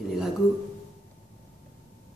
Ini lagu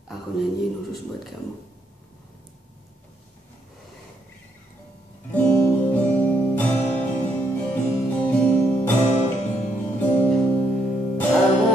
aku nyanyiin khusus buat kamu.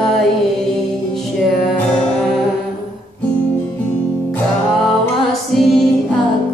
Aisyah, kau masih aku.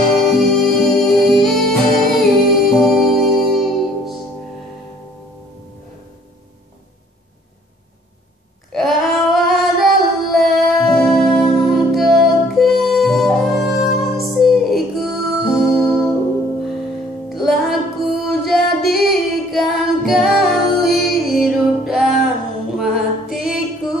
berikan kau hidup dan matiku.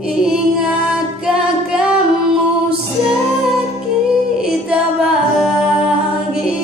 Ingatkah kamu saat kita bahagia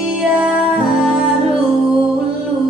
dulu.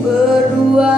Berdua